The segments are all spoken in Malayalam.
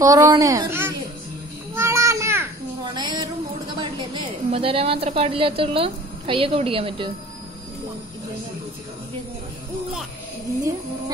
കൊറോണ ഉമ്മതര മാത്രം പാടില്ലാത്തുള്ളൂ കൈയൊക്കെ പിടിക്കാൻ പറ്റുമോ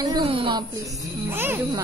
എന്റെ ഉമ്മ പ്ലീസ് ഉമ്മ.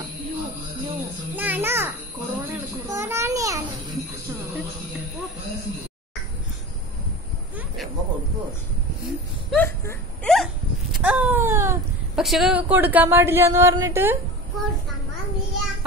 പക്ഷെ കൊടുക്കാൻ പാടില്ല എന്ന് പറഞ്ഞിട്ട്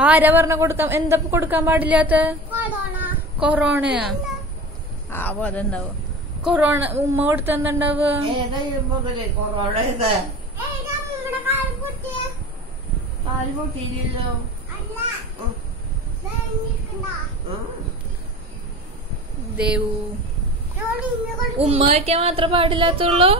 ആരാ പറഞ്ഞ കൊടുക്കാൻ എന്താ കൊടുക്കാൻ പാടില്ലാത്ത? കൊറോണയാ? ആവോ അതെന്താവോ? കൊറോണ ഉമ്മ കൊടുത്ത ദേവു. ഉമ്മ വയ്ക്കാൻ മാത്രം പാടില്ലാത്തുള്ളൂ?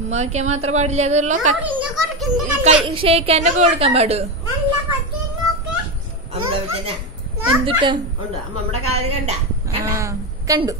ഉമ്മ വയ്ക്കാൻ മാത്രം പാടില്ലാത്തുള്ളൂ ഷേക്കാന്റെ ഒക്കെ കൊടുക്കാൻ പാടും എന്തിട്ടാ കണ്ട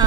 ആ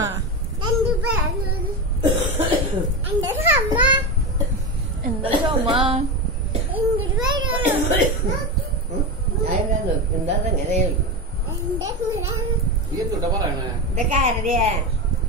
എന്താ ചോമ എന്താ ഇതൊക്കെ ആരുടെയാ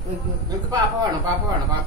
നിനക്ക് പാപ്പ വേണം? പാപ്പ വേണം? പാപ്പ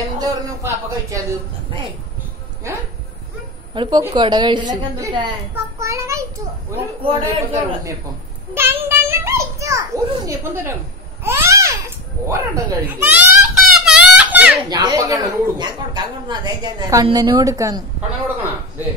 എന്ത് പറഞ്ഞു പാപ്പ കഴിച്ചത്? അവൾ പൊക്കോടെ കഴിച്ചു. ഒരു ഉണ്ണിയപ്പം? തരാം, കഴിച്ചോളൂ. ഒരു ഉണ്ണിയപ്പം തരാം ഓരെണ്ണം കഴിക്കും. കണ്ണന് കൊടുക്കുന്ന. കണ്ണന് കൊടുക്കണ? ദേ.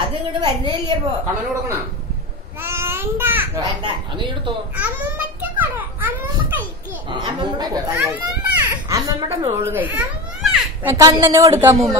അത് ഇങ്ങോട്ട് വരുന്നില്ലേ കണ്ണന് കൊടുക്കണ? വേണ്ട. നീ എടുത്തോ. അമ്മമ്മയുടെ അമ്മൂമ്മ. കഴിക്കും. മോൾ കഴിക്കും. കണ്ണന് കൊടുക്കാം മൂമ്മ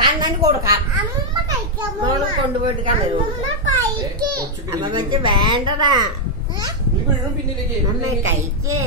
കണ്ണന് കൊടുക്കാം. മോൾ കൊണ്ടുപോയിട്ട് കണ്ണന് കൊടുക്കും വീഴും പിന്നിലേക്ക് അമ്മ കഴിക്കേ.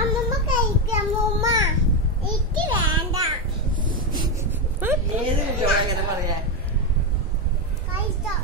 അമ്മമ്മ കഴിക്കമ്മ എനിക്ക് വേണ്ട. ഏത് കുട്ടിയോട് അങ്ങനെ പറയാ കഴിച്ചോ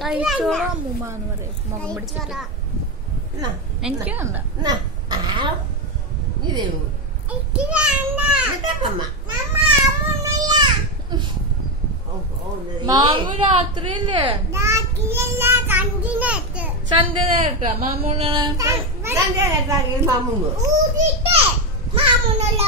കഴിച്ചോളൂ. അമ്മൂമ്മ എന്ന് പറയും മുഖം പിടിച്ചിട്ട് എനിക്ക് വേണ്ട. ആ, നീ മാമൂണാണ്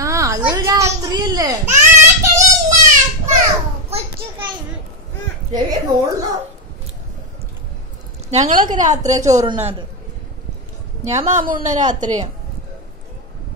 ആ വേണ്ട എന്നിട്ട് ഞങ്ങളൊക്കെ രാത്രിയാ ചോറുണ്ണാത് ഞാൻ മാമുണ്ണ രാത്രിയാ.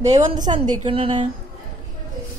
ദൈവം എന്ത് സന്ധ്യക്കുണ്ണാണ്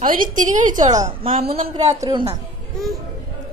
അവരിത്തിരി കഴിച്ചോളാം. മാമു നമുക്ക് രാത്രി ഉണ്ണാം.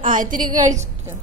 ആ ഇത്തിരി കഴിച്ചിട്ട്.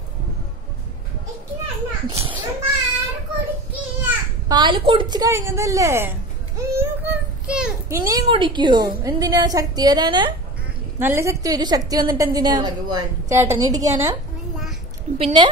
പാൽ കുടിച്ചു കഴിഞ്ഞതല്ലേ? ഇനിയും കുടിക്കൂ എന്തിനാ? ശക്തി വരാനാ? നല്ല ശക്തി വരും. ശക്തി വന്നിട്ട് എന്തിനാ? ചേട്ടനെ ഇടിക്കാനാ? പിന്നെ?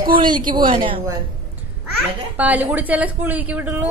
സ്കൂളിലേക്ക് പോവാനാ? പാൽ കുടിച്ചാലേ സ്കൂളിലേക്ക് വിടുള്ളൂ.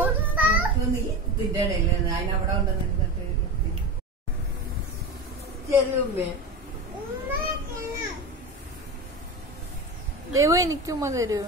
ദൈവം ഉമ്മ തരൂ.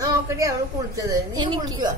നോക്കടി അവൾ കുളിച്ചത്. എനിക്ക്.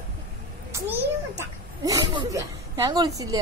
ഞാൻ കുളിച്ചില്ല.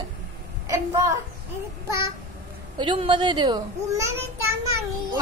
ഒരു ഉമ്മ തരൂ.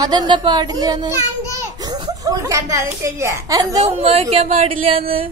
അതെന്താ പാടില്ല എന്താ ഉമ്മ വെക്കാൻ പാടില്ല എനിക്കിത്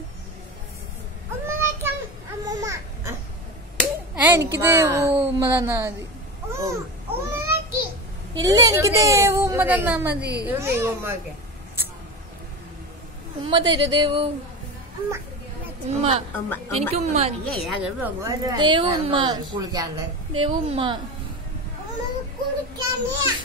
അമ്മമ്മ. എനിക്ക് ദേവു ഉമ്മ തന്നാ മതി. ഇല്ല എനിക്ക് ദേവു ഉമ്മ തന്നാ മതി. ഉമ്മ തരൂ ദേവു. ഉമ്മ. എനിക്ക് ഉമ്മ ഇല്ലേ, ഞങ്ങൾ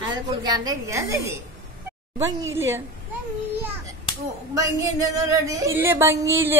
അത് കുളിക്കാണ്ട് ഇരിക്കാതെ ഭംഗിയില്ല. ഭംഗിയുണ്ടെന്നോടി ഇല്ല ഭംഗിയില്ല?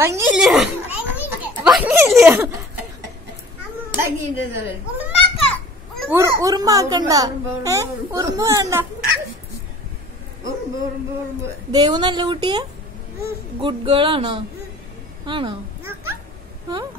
ഭംഗിയില്ല? ഭംഗിയില്ല. ഉർ- ഉറുമ്പാക്കണ്ട ഏ? ഉറുമ്പ്. വേണ്ട. ദേവു നല്ല കുട്ടിയാ? ഗുഡ് ഗേൾ ആണോ? ആണോ? നോക്കാം.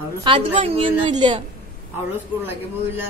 അത് സ്കൂളിലേക്ക് ഭംഗിയൊന്നും ഇല്ല അവൾ സ്കൂളിലേക്ക് പോവില്ല.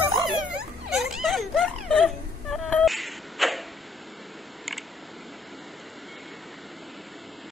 Ha ha ha!